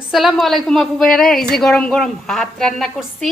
আসসালামু আলাইকুম আপু ভাইয়ারা, এই যে গরম গরম ভাত রান্না করছি।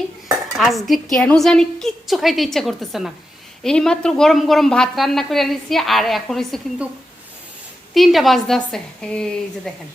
আজকে কেন জানি কিচ্ছু খাইতে ইচ্ছা করতেছে না। এইমাত্র গরম গরম ভাত রান্না করে এনেছি আর এখন হচ্ছে কিন্তু তিনটা বাজতে আছে। এই যে দেখেন,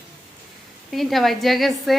তিনটা বাজে গেছে।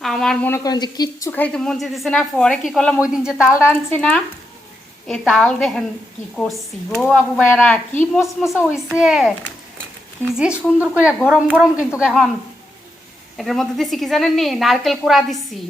আমার মনে করেন যে কিচ্ছু খাইতে মন যেতেছে না। পরে কি করলাম, ওই দিন যে তালটা আনছি না, এই তাল দেখেন কি করছি গো আবু ভাইয়ারা, কি মসমসা হইছে। কি যে সুন্দর করে গরম গরম কিন্তু এখন এটার মধ্যে দিছি কি জানেন নি? নারকেল কোড়া দিচ্ছি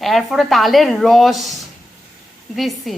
এরপরে তালের রস দিছি।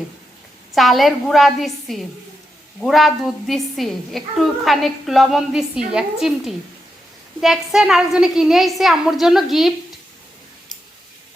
চালের গুঁড়া দিচ্ছি গুঁড়া দুধ দিচ্ছি একটু খানিক লবণ দিছি, এক চিমটি। দেখছেন, আরেকজনে কিনে আইছে, আম্মুর জন্য গিফট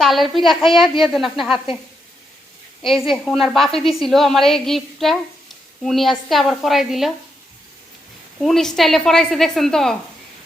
তালের পিঠা খাইয়া দিয়ে দেন আপনি হাতে। এই যে ওনার বাপে দিছিল আমার এই গিফটটা উনি আজকে আবার পরাই দিল। কোন স্টাইলে পরাইছে দেখছেন তো?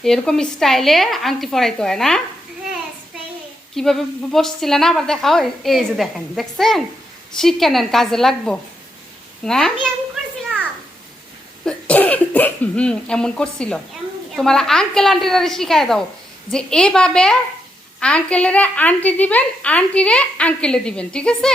এরকম স্টাইলে আংটি পরাইতে হয় না? হ্যাঁ কীভাবে বসছিল না? আবার দেখাও এই- যে দেখেন দেখছেন? শিক্ষা নেন কাজে লাগবো। না? এমন হুম এমন করছিল। তোমার আঙ্কেল আন্টিরা শিখাই দাও যে এইভাবে আঙ্কেলেরা আন্টি দিবেন আন্টিরে আঙ্কেলে দিবেন ঠিক আছে?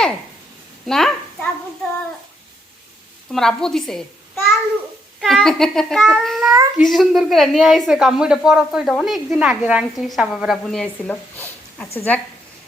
না? তোমার আব্বু দিছে? কা- সুন্দর করে নিয়ে আইছে কাম্মু এটা পরো তো এটা অনেক দিন আগের আংটি সাবাবের আব্বু আইছিল। আচ্ছা যাক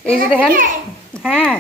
এই যে দেখেন হ্যাঁ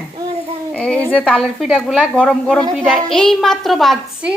এই যে তালের পিঠাগুলা গরম গরম পিঠা এই মাত্র বাজছি।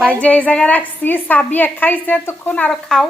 বাইজে এই জায়গায় রাখছি সাবিয়া খাইছে তখন আরও খাও।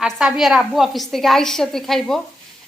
আর সাবিয়ার আব্বু অফিস থেকে আইসে তুই খাইবো।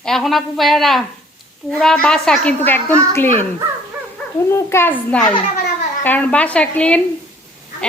এখন আপু ভাইয়ারা পুরা বাসা কিন্তু একদম ক্লিন কোনো কাজ নাই। কারণ বাসা ক্লিন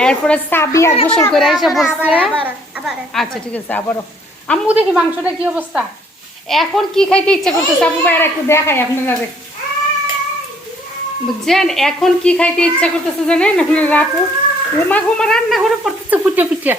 এরপরে সাবিয়া গোসল করে এসে বসছে। আচ্ছা ঠিক আছে আবারও। আম্মু দেখি মাংসটা কি অবস্থা? এখন কি খাইতে ইচ্ছা করতেছে? আপু ভাইয়ারা একটু দেখাই আপনারা বুঝছেন? এখন কি খাইতে ইচ্ছা করতেছে জানেন? আপনারা আপু ঘুমা ঘুমা রান্না করে পড়তেছে ফুটে ফুটে।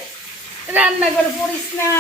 রান্নাঘরে পড়িস না।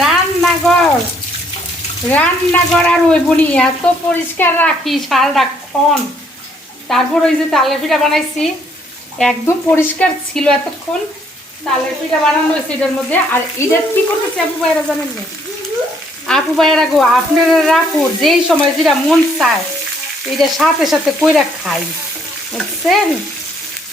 রান্নাঘর। রান্নাঘর আর ওই বনি এত পরিষ্কার রাখি সারাটা ক্ষণ। তারপর ওই যে তালের পিঠা বানাইছি। একদম পরিষ্কার ছিল এতক্ষণ। তালের পিঠা বানানো হয়েছে এটার মধ্যে। আর এটা কি করতেছে আপু ভাইরা জানেন না? আপু ভাইরা গো, আপনারা রাখুন, যেই সময় যেটা মন চায়, এটা সাথে সাথে কইরা খাই। বুঝছেন?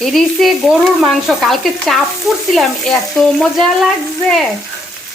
এদিকে গরুর মাংস। কালকে চাপ করছিলাম এত মজা লাগছে।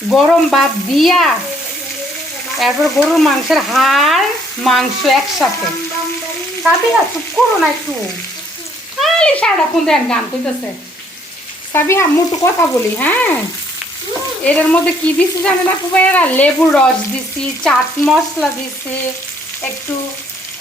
গরম ভাত দিয়া। তারপর গরুর মাংসের হাড়, মাংস একসাথে। সাবিহা চুপ করো না একটু। খালি সারাক্ষণ দেন, গান কইতেছে। সাবিহা আমি একটু কথা বলি হ্যাঁ? এটার মধ্যে কি দিছি জানে না পুবাইয়েরা লেবুর রস দিছি, চাট মশলা দিছি, একটু,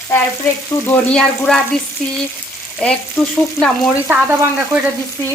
তারপরে একটু ধনিয়ার গুঁড়া দিছি, একটু শুকনা মরিচ, আদা ভাঙ্গা করে দিছি।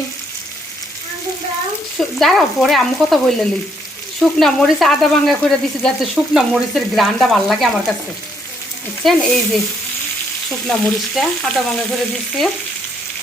দাঁড়াও, পরে আমি কথা বললেলি শুকনা মরিচ, আদা ভাঙ্গা করে দিছি যাতে শুকনা মরিচের গ্রানটা ভালো লাগে আমার কাছে। বুঝছেন? এই যে শুকনা মরিচটা আদা ভাঙ্গা করে দিচ্ছি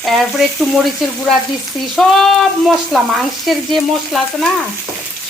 তারপরে একটু মরিচের গুঁড়া দিচ্ছি। সব মশলা, মাংসের যে মশলা আছে না,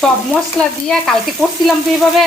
সব মশলা দিয়ে কালকে করছিলাম তো এইভাবে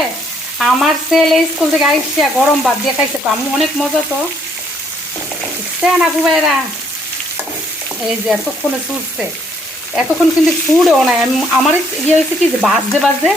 আমার ছেলে স্কুল থেকে আইসে গরম ভাত দিয়ে খাইছে, তো আমি অনেক মজা তো। বুঝছেন আপু ভাইরা এই যে এতক্ষণে চুরছে এতক্ষণ কিন্তু ফুড়েও নাই। আমি আমার ইয়ে হয়েছে কি যে বাজতে বাজতে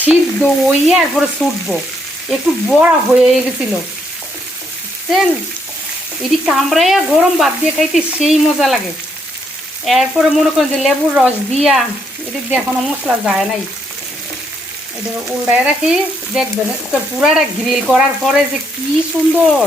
সিদ্ধ ওইয়ে এরপরে ছুটবো একটু বড়া হয়ে গেছিল। বুঝছেন এটি কামড়াইয়া গরম ভাত দিয়ে খাইতে সেই মজা লাগে। এরপরে মনে করেন যে লেবুর রস দিয়া এদিক দিয়ে মশলা যায় নাই। এটা উল্টায় রাখি, দেখবেন পুরাটা গ্রিল করার পরে যে কি সুন্দর,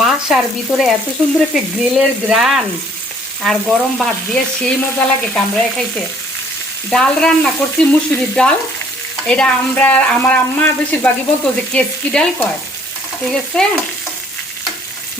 বাসার ভিতরে এত সুন্দর একটা গ্রিলের গ্রান আর গরম ভাত দিয়ে সেই মজা লাগে কামড়ায় খাইতে। ডাল রান্না করছি মুসুরির ডাল। এটা আমরা, আমার আম্মা বেশিরভাগই বলতো যে কেসকি ডাল কয়। ঠিক আছে?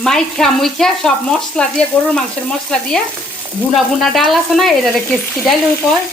মাইখা মুইখা সব মশলা দিয়ে, গরুর মাংসের মশলা দিয়ে বুনা বুনা ডাল আছে না, এটারে কেসকি ডালও কয়,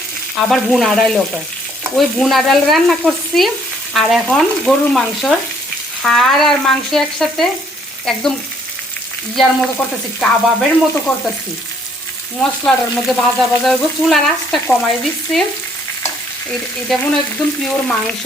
আবার বুনা ডালও কয়। ওই বুনা ডাল রান্না করছি, আর এখন গরুর মাংসর হাড় আর মাংস একসাথে একদম ইয়ার মতো করতেছি, কাবাবের মতো করতেছি। মশলাটার মধ্যে ভাজা ভাজা হইব, চুলার আঁচটা কমাই দিচ্ছে। এটা মনে একদম পিওর মাংস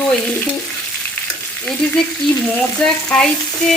এটি যে কি মজা খাইছে।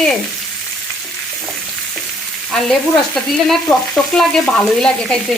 আর লেবু রসটা দিলে না টক টক লাগে, ভালোই লাগে খাইতে।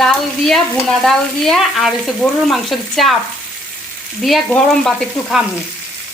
ডাল দিয়া, ভুনা ডাল দিয়া, আর হচ্ছে গরুর মাংসের চাপ দিয়া গরম ভাত একটু খামু।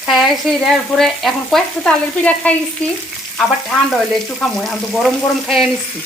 খাই সেই পরে এখন কয়েকটা তালের পিঠা খাইছি আবার ঠান্ডা হইলে একটু খামু, এখন তো গরম গরম খাইয়ে নিচ্ছি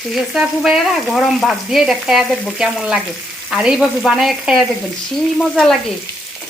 ঠিক আছে, আপু ভাইয়েরা? গরম ভাত দিয়ে এটা খাইয়া দেখব কেমন লাগে। আর এইভাবে বানায় খাইয়া দেখবেন, সেই মজা লাগে।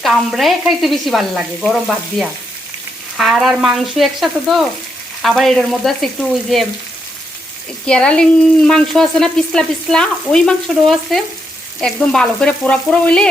কামড়ায় খাইতে বেশি ভালো লাগে গরম ভাত দিয়া। হাড় আর মাংস একসাথে তো আবার এটার মধ্যে আছে একটু ওই যে কেরালিং মাংস আছে না, পিছলা পিছলা, ওই মাংসটাও আছে। একদম ভালো করে পোড়া পোড়া হইলে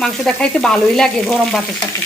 মাংসটা খাইতে ভালোই লাগে গরম ভাতের সাথে।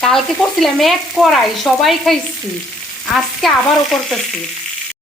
কালকে করছিলাম এক কড়াই, সবাই খাইছি। আজকে আবারও করতেছি।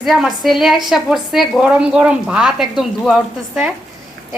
যে আমার ছেলে আসা পড়ছে, গরম গরম ভাত একদম ধোয়া উঠতেছে।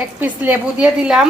এক পিস লেবু দিয়ে দিলাম।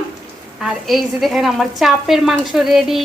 আর এই যে দেখেন আমার চাপের মাংস রেডি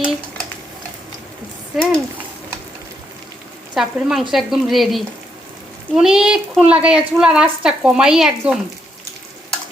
বুঝছেন? চাপের মাংস একদম রেডি অনেকক্ষণ লাগাইয়া চুলার আঁচটা কমাই একদম।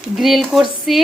গ্রিল করছি।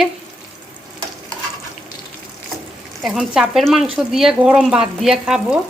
এখন চাপের মাংস দিয়ে গরম ভাত দিয়ে খাব।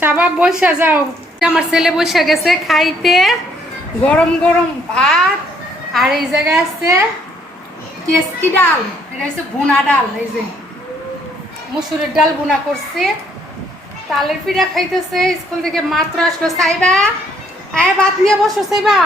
সাবাব বৈশা যাও। আমার ছেলে বৈশা গেছে খাইতে। গরম গরম ভাত। আর এই জায়গায় আছে কেসকি ডাল। এটা হচ্ছে ভুনা ডাল, এই যে। মুসুরের ডাল ভুনা করছে। তালের পিঠা খাইতেছে, স্কুল থেকে মাত্র আসলো সাইবা। আয়, ভাত নিয়ে বসো সাইবা।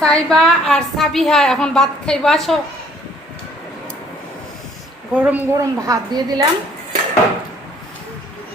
সাইবা আর সাবিহা এখন ভাত খাইবা, আসো। গরম গরম ভাত দিয়ে দিলাম।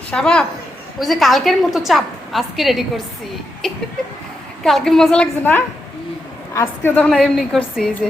সাবাব ওই যে কালকের মতো চাপ, আজকে রেডি করছি। কালকে মজা লাগছে না? আজকে তখন এমনি করছি, এই যে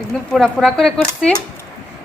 একদম পোড়া পোড়া করে করছি।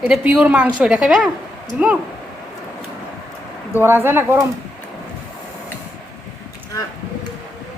এটা পিওর মাংস, এটা খাবে বুঝলো দৌড়া যায় না গরম।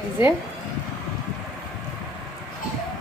এই যে।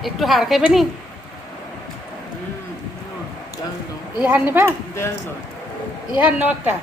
একটু হাড় খাইবে নি? এই নেবা? এই হার নেও একটা।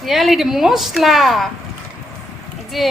তেল এটা মশলা এই যে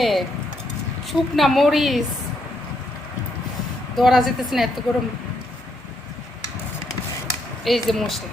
শুকনা মরিচ। দরা যেতেছে না এত গরম। এই যে মশলা।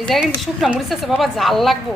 এই জায়গায় কিন্তু শুকনা মরিচ আছে, বাবা জাল লাগবো।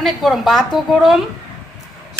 অনেক গরম, ভাতও গরম,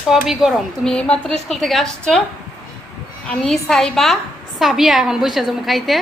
সবই গরম। তুমি এইমাত্র স্কুল থেকে আসছো, আমি সাইবা, সাবিয়া এখন বসে যাব খাইতে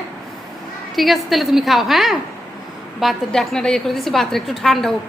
ঠিক আছে, তাহলে তুমি খাও হ্যাঁ? ভাতের ডাকনাটা ইয়ে করে দিচ্ছি ভাতটা একটু ঠান্ডা হোক।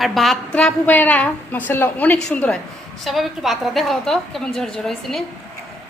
আর ভাতটা আপু ভাইয়েরা মাসাল্লাহ অনেক সুন্দর হয়। স্বাভাবিক একটু ভাতটা দেখা হতো কেমন ঝর ঝর হয়েছে নি?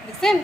দেখছেন?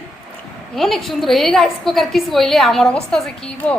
অনেক সুন্দর, এই রাইস কুকার কিছু হইলে আমার অবস্থা আছে কি গো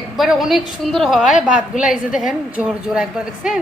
একবারে অনেক সুন্দর হয়, ভাতগুলা এই যে দেখেন, জোর জোর একবার দেখছেন?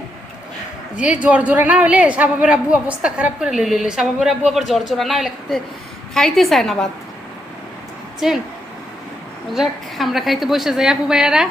যে জ্বর জোড়া না হলে সাবাবের আব্বু অবস্থা খারাপ করে লইলে সাবাবের আব্বু আবার জ্বর জোড়া না হলে খাইতে খাইতে চায় না ভাত। বুঝছেন? আমরা খাইতে বসে যাই আপু ভাইয়ারা।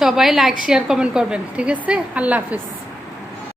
সবাই লাইক শেয়ার কমেন্ট করবেন, ঠিক আছে? আল্লাহ হাফিজ।